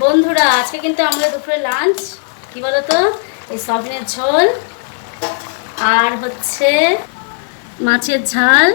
বন্ধুরা, আজকে কিন্তু আমরা দুপুরে লাঞ্চ কি বলতো? এই সবিনের ঝোল, আর হচ্ছে মাছের ঝাল,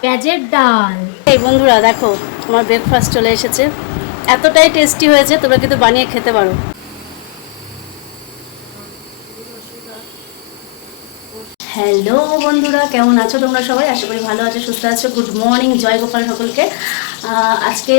পেঁয়াজের ডাল। এই বন্ধুরা, দেখো, আমার ব্রেকফাস্ট চলে এসেছে। এতটাই টেস্টি হয়েছে, তোমরা কিন্তু বানিয়ে খেতে পারো। হ্যালো বন্ধুরা, কেমন আছো তোমরা সবাই? আশা করি ভালো আছো, সুস্থ আছো। গুড মর্নিং জয় গোপাল সকলকে। আজকে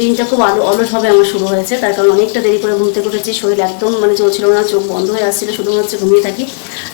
দিনটা খুব আলো অলস হবে আমার শুরু হয়েছে, তার কারণ অনেকটা দেরি করে ঘুমতে উঠেছি, শরীর একদম মানে চলছিল না, চোখ বন্ধ হয়ে আসছিল শুধু হচ্ছে ঘুমিয়ে থাকি।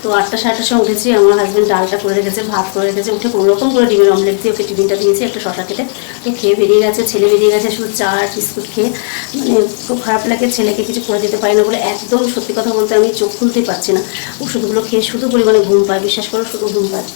তো আটটা সাড়ে সময় উঠেছি, আমার হাজব্যান্ড ডালটা করে রেখেছে, ভাত করে রেখেছে, উঠে কোনো রকম করে ডিমের অমলেট দিয়ে ওকে টিফিনটা দিয়েছি, একটা শশা কেটে। তো খেয়ে বেরিয়ে গেছে, ছেলে বেরিয়ে গেছে, শুধু চা আর বিস্কুট খেয়ে। মানে খুব খারাপ লাগে, ছেলেকে কিছু করে দিতে পারি না বলে একদম সত্যি কথা বলতে আমি চোখ খুলতেই পারছি না। ওষুধগুলো খেয়ে শুধু পরিমাণে ঘুম পায়, বিশ্বাস করো, শুধু ঘুম পায়।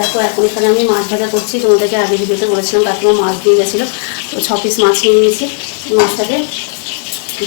দেখো, এখন এখানে আমি মাছ ভাজা করছি, তোমাদেরকে আগে ভিডিওতে বলেছিলাম, কাকিমা মাছ দিয়ে গেছিল। তো ছ পিস মাছ নিয়ে নিয়েছি, মাছটাকে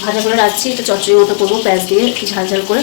ভাজা করে রাখছি, একটু চচ্চড়ি মতো করব প্যাঁচ দিয়ে ঝাল ঝাল করে।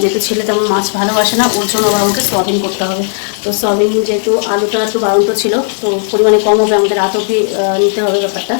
যেহেতু ছেলে তেমন মাছ ভালোবাসে না ওর জন্য আবার আমাকে সয়াবিন করতে হবে। তো সয়াবিন যেহেতু আলুটা একটু বাড়ন্ত ছিল তো পরিমাণে কম হবে আমাদের রাত আহ, নিতে হবে ব্যাপারটা।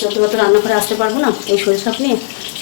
চতুর্থ তো রান্নাঘরে আসতে পারব না এই শরীর সাপ নিয়ে।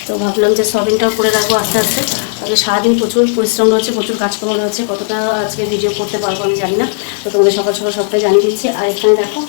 তো ভাবলাম যে সয়াবিনটাও করে রাখব আস্তে আস্তে। তবে সারাদিন প্রচুর পরিশ্রম রয়েছে প্রচুর কাজকর্ম রয়েছে কতটা আজকে ভিডিও করতে পারব আমি জানি না। তো তোমাদের সকাল সকাল সবটাই জানিয়ে দিচ্ছি। আর এখানে দেখো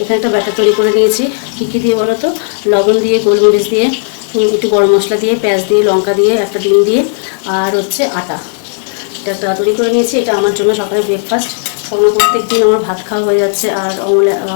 এখানে একটা ব্যাটার তৈরি করে নিয়েছি। কী কী দিয়ে বলো তো? লবণ দিয়ে গোলমরিচ দিয়ে একটু গরম মশলা দিয়ে, পেঁয়াজ দিয়ে, লঙ্কা দিয়ে, একটা ডিম দিয়ে, আর হচ্ছে আটা। এটা তৈরি করে নিয়েছি, এটা আমার জন্য সকালে ব্রেকফাস্ট কারণ প্রত্যেক দিন আমার ভাত খাওয়া হয়ে যাচ্ছে, আর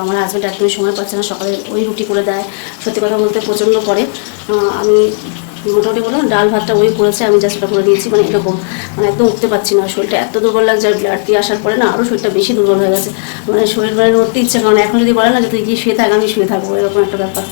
আমার হাজব্যান্ড একদমই সময় পাচ্ছে না, সকালে ওই রুটি করে দেয়। সত্যি কথা বলতে প্রচণ্ড করে। আমি মোটামুটি বললাম, ডাল ভাতটা ওই করেছে, আমি জাস্ট ওটা করে দিয়েছি মানে এরকম। মানে একদম উঠতে পারছি না, শরীরটা এত দুর্বল লাগছে, আর ব্লাড দিয়ে আসার পরে না আরও শরীরটা বেশি দুর্বল হয়ে গেছে। মানে শরীর মানে উঠতে ইচ্ছে, কারণ এখন যদি বলে না যে তুই গিয়ে শুয়ে থাক, আমি শুয়ে থাকব, এরকম একটা ব্যাপার।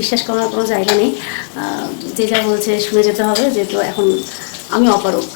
বিশ্বাস করার কোনো জায়গা নেই। যে যা বলছে শুনে যেতে হবে, যেহেতু এখন আমি অপারক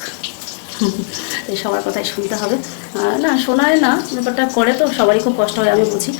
এই সবার কথাই শুনতে হবে। না, শোনায় না, ব্যাপারটা করে তো সবারই খুব কষ্ট হয়, আমি বুঝি।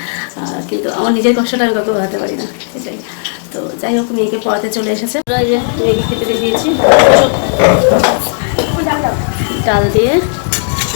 কিন্তু আমার নিজের কষ্টটা আমি কাউকে বোঝাতে পারি না, এটাই। তো যাই হোক, মেয়েকে পড়াতে চলে এসেছে। মেয়েকে খেতে দিয়ে দিয়েছি ডাল দিয়ে,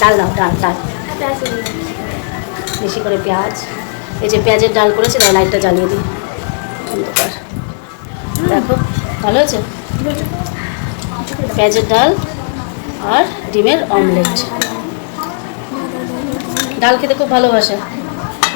ডাল দাও ডাল ডাল। বেশি করে পেঁয়াজ। এই যে পেঁয়াজের ডাল করেছে লাইটটা জ্বালিয়ে দিই। অন্ধকার। দেখো, ভালো হয়েছে? পেঁয়াজের ডাল আর ডিমের অমলেট। ডাল খেতে খুব ভালোবাসে।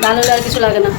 ডাল হলে আর কিছু লাগে না।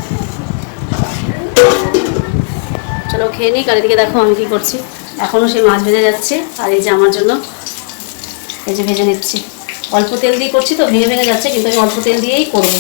চলো খেয়ে নিই এদিকে দেখো আমি কী করছি। এখনও সেই মাছ ভেজে যাচ্ছে, আর এই যে আমার জন্য এই যে ভেজে নিচ্ছি। অল্প তেল দিয়ে করছি তো, ভেঙে ভেঙে যাচ্ছে, কিন্তু আমি অল্প তেল দিয়েই করব।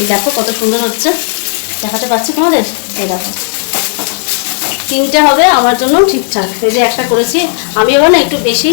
এই দেখো কত সুন্দর হচ্ছে। দেখাতে পাচ্ছি তোমাদের? এই দেখো। তিনটে হবে, আমার জন্য ঠিকঠাক। এই যে একটা করেছি, আমি এবার না একটু বেশি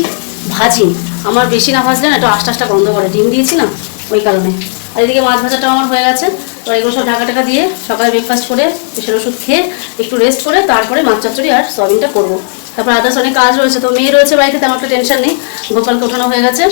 ভাজি। আমার বেশি না ভাজলে না একটু আস্তে আস্তে গন্ধ করে। ডিম দিয়েছি না, ওই কারণে। আর এদিকে মাছ ভাজাটাও আমার হয়ে গেছে। তো এগুলো সব ঢাকা টাকা দিয়ে সকালে ব্রেকফাস্ট করে প্রেশার ওষুধ খেয়ে একটু রেস্ট করে তারপরে মাছ চচ্চড়ি আর সয়াবিনটা করব। তারপর আদার্স অনেক কাজ রয়েছে, তো মেয়ে রয়েছে বাড়িতে, তেমন একটা টেনশন নেই। গোপালকে ওঠানো হয়ে গেছে।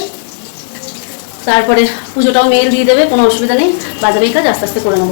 তারপরে পুজোটাও মেয়ের দিয়ে দেবে, কোনো অসুবিধা নেই। বাজারেই কাজ আস্তে আস্তে করে নেব।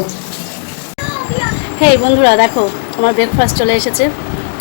হ্যাঁ বন্ধুরা, দেখো আমার ব্রেকফাস্ট চলে এসেছে।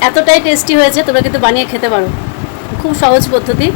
এতটাই টেস্টি হয়েছে, তোমরা কিন্তু বানিয়ে খেতে পারো। খুব সহজ পদ্ধতি।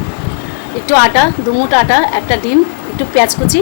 একটু আটা দুমুট আটা, একটা ডিম, একটু পেঁয়াজ কুচি,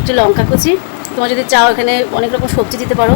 একটু লঙ্কা কুচি। তোমার যদি চাও, এখানে অনেক রকম সবজি দিতে পারো।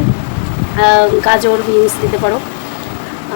গাজর, বিনস দিতে পারো।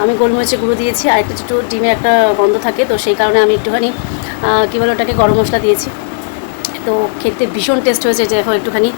আমি গোলমরিচের গুঁড়ো দিয়েছি, আর একটু ছোটো ডিমে একটা গন্ধ থাকে, তো সেই কারণে আমি একটুখানি কী বলে ওটাকে গরম মশলা দিয়েছি। তো খেতে ভীষণ টেস্ট হয়েছে যে এখন একটুখানি।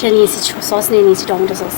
সে নিয়েছি সস নিয়ে নিয়েছি, টমেটো সস।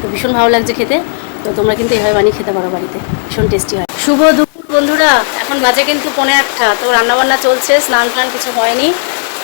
তো ভীষণ ভালো লাগছে খেতে। তো তোমরা কিন্তু এভাবে বানিয়ে খেতে পারো বাড়িতে। ভীষণ টেস্টি হয়। শুভ দুপুর বন্ধুরা। এখন বাজে কিন্তু পনেরো একটা তো রান্নাবান্না চলছে, স্নান টান কিছু হয়নি।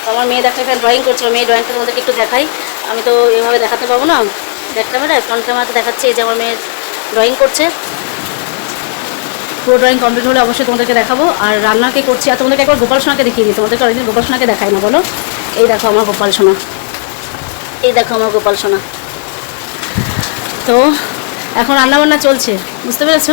আমার মেয়ে দেখা এখানে ড্রয়িং করছিল মেয়ে ড্রয়িংটা তোমাদেরকে একটু দেখাই। আমি তো এভাবে দেখাতে পারব না। দেখ ক্যামেরা ফ্রন্ট ক্যামেরাতে দেখাচ্ছি। এই যে আমার মেয়ে ড্রয়িং করছে। পুরো ড্রয়িং কমপ্লিট হলে অবশ্যই তোমাদেরকে দেখাবো। আর রান্না কে করছি? আর তোমাদেরকে একবার গোপাল সোনাকে দেখিয়ে দিই। তোমাদেরকে অনেকদিন গোপাল সোনাকে দেখাই না, বলো? এই দেখো আমার গোপাল সোনা। এই দেখো আমার গোপাল সোনা। তো এখন রান্না বান্না চলছে, বুঝতে পেরেছ?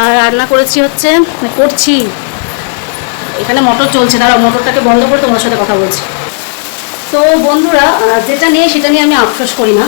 আর রান্না করেছি হচ্ছে মানে করছি। এখানে মোটর চলছে তারা মোটরটাকে বন্ধ করে তোমার সাথে কথা বলছি। তো বন্ধুরা যেটা নিয়ে সেটা নিয়ে আমি আফসোস করি না।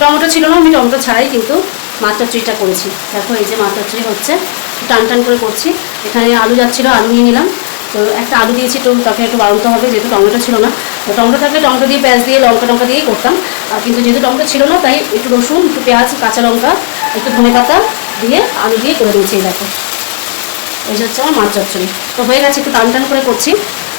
টমেটো ছিল না, আমি টমেটো ছাড়াই কিন্তু মাছ চচ্চড়িটা করেছি। দেখো এই যে মাছ চচ্চড়ি হচ্ছে টান টান করে করছি। এখানে আলু যাচ্ছিল, আলু নিয়ে নিলাম। তো একটা আলু দিয়েছি, একটু তাকে একটু বাড়াতে হবে, যেহেতু টমেটো ছিল না। তো টমেটো থাকলে টমেটো দিয়ে পেঁয়াজ দিয়ে, লঙ্কা টঙ্কা দিয়েই করতাম। আর কিন্তু যেহেতু টমেটো ছিল না, তাই একটু রসুন, একটু পেঁয়াজ, কাঁচা লঙ্কা, একটু ধনে পাতা দিয়ে আলু দিয়ে করে দিয়েছি দেখো। এই হচ্ছে আমার মাছ চচ্চড়ি। তো হয়ে গেছে, একটু টান টান করে করছি।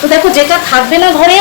তো দেখো, যেটা থাকবে না ঘরে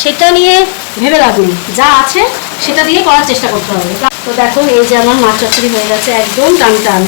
সেটা নিয়ে ভেবে লাভ যা আছে, সেটা দিয়ে করার চেষ্টা করতে হবে। তো দেখো, এই যে আমার মাছ চচ্চড়ি হয়ে গেছে, একদম টান টান।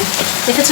দেখেছ?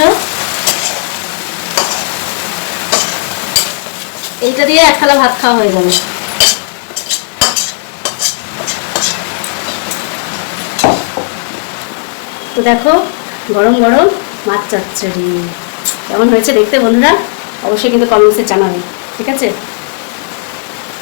এইটা দিয়ে এক থালা ভাত খাওয়া হয়ে যাবে। তো দেখো, গরম গরম মাছ চচ্চড়ি কেমন হয়েছে দেখতে বন্ধুরা? অবশ্যই কিন্তু কমেন্টসে জানাবে, ঠিক আছে?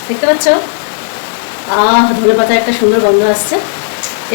দেখতে পাচ্ছ? আহ, ধনে পাতার একটা সুন্দর গন্ধ আসছে।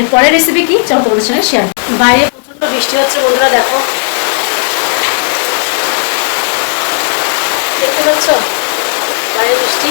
এর পরের রেসিপি কি? চলো তোমাদের সঙ্গে শেয়ার বাইরে প্রচণ্ড বৃষ্টি হচ্ছে বন্ধুরা, দেখো। দেখতে পাচ্ছ বাইরে বৃষ্টি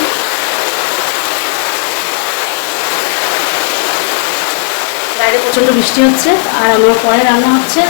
বাইরে প্রচণ্ড বৃষ্টি হচ্ছে, আর আমার পরে রান্না হচ্ছে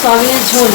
সয়াবিনের ঝোল।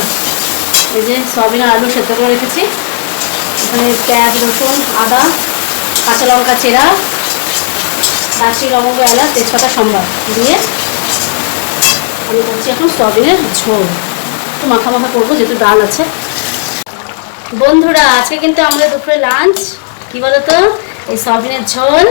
এই যে সয়াবিন আলু সেদ্ধ করে রেখেছি। এখানে পেঁয়াজ, রসুন, আদা, কাঁচা লঙ্কা চেরা দারচি লবঙ্গ, এলাচ, তেজপাতা, সম্বার দিয়ে আমি করছি এখন সয়াবিনের ঝোল। একটু মাখা মাখা করব, যেহেতু ডাল আছে। বন্ধুরা, আজকে কিন্তু আমরা দুপুরে লাঞ্চ কি বলতো? এই সয়াবিনের ঝোল।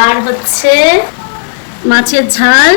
আর হচ্ছে মাছের ঝাল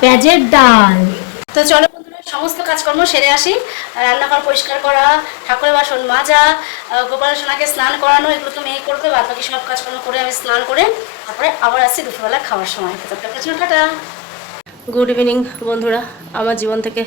পেঁয়াজের ডাল। তো চলো বন্ধুরা সমস্ত কাজকর্ম সেরে আসি। রান্নাঘর পরিষ্কার করা ঠাকুরের বাসন মাজা গোপাল সোনাকে স্নান করানো এগুলো তো মেয়ে করবে বাদ বাকি সব কাজকর্ম করে আমি স্নান করে তারপরে আবার আসছি দুপুরবেলা খাওয়ার সময়। টাটা গুড ইভিনিং বন্ধুরা। আমার জীবন থেকে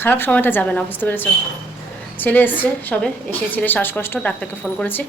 খারাপ সময়টা যাবে না বুঝতে পেরেছ? ছেলে এসছে সবে এসে ছেলে শ্বাসকষ্ট ডাক্তারকে ফোন করেছি।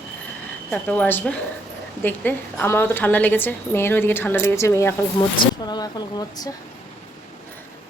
তারপরে ও আসবে। দেখতে। আমারও তো ঠান্ডা লেগেছে মেয়ের ওইদিকে ঠান্ডা লেগেছে, মেয়ে এখন ঘুমোচ্ছে। সোনামা এখন ঘুমোচ্ছে।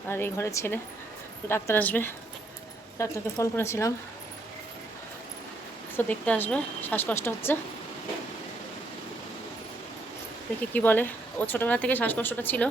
আর এই ঘরের ছেলে, ডাক্তার আসবে। ডাক্তারকে ফোন করেছিলাম। তো দেখতে আসবে, শ্বাসকষ্ট হচ্ছে। দেখি কি বলে। ও ছোটোবেলা থেকে শ্বাসকষ্টটা ছিল।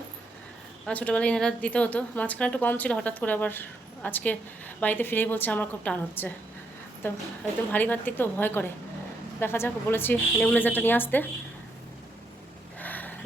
আর ছোটোবেলায় ইনহেলার দিতে হতো। মাঝখানে একটু কম ছিল, হঠাৎ করে আবার আজকে বাড়িতে ফিরেই বলছে, আমার খুব টান হচ্ছে। তো একদম ভারী ভাত্তিক তো ভয় করে। দেখা যাক, বলেছি নেবুলাইজারটা নিয়ে আসতে।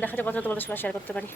দেখা যাক কথা তোমাদের সঙ্গে শেয়ার করতে পারি।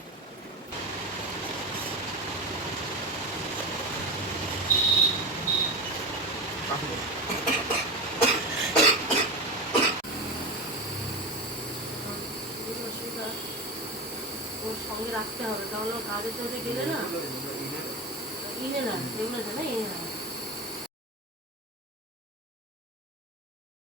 সঙ্গে রাখতে হবে কারণ কাজে চলতে গেলে না? ইনে না নেবুলাইজার না, ইনে না।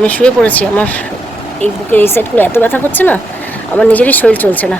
আমি শুয়ে পড়েছি, আমার এই বুকের এই সাইডগুলো এত ব্যথা করছে না, আমার নিজেরই শরীর চলছে না।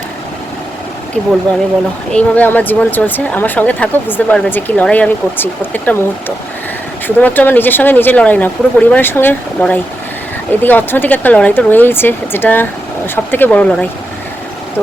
কি বলব আমি, বলো। এইভাবে আমার জীবন চলছে, আমার সঙ্গে থাকো, বুঝতে পারবে যে কি লড়াই আমি করছি প্রত্যেকটা মুহূর্ত। শুধুমাত্র আমার নিজের সঙ্গে নিজের লড়াই না, পুরো পরিবারের সঙ্গে লড়াই। এদিকে অর্থনৈতিক একটা লড়াই তো রয়েইছে, যেটা সব থেকে বড় লড়াই। তো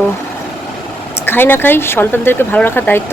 খাই না খাই, সন্তানদেরকে ভালো রাখার দায়িত্ব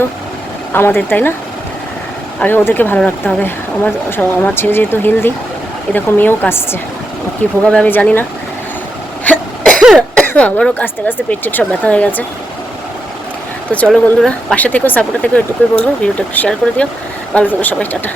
আমাদের, তাই না? আগে ওদেরকে ভালো রাখতে হবে। আমার আমার ছেলে যেহেতু হেলদি এরকম মেয়েও কাশছে। কী ভোগাবে আমি জানি না। আমারও কাঁচতে কাঁচতে পেট সব ব্যথা হয়ে গেছে। তো চলো বন্ধুরা, পাশে থেকেও সাপোর্টে থেকেও এটুকুই বলব। ভিডিওটা একটু শেয়ার করে দিও। ভালো থেকো সবাই, টাটা।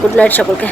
গুড নাইট সকলকে।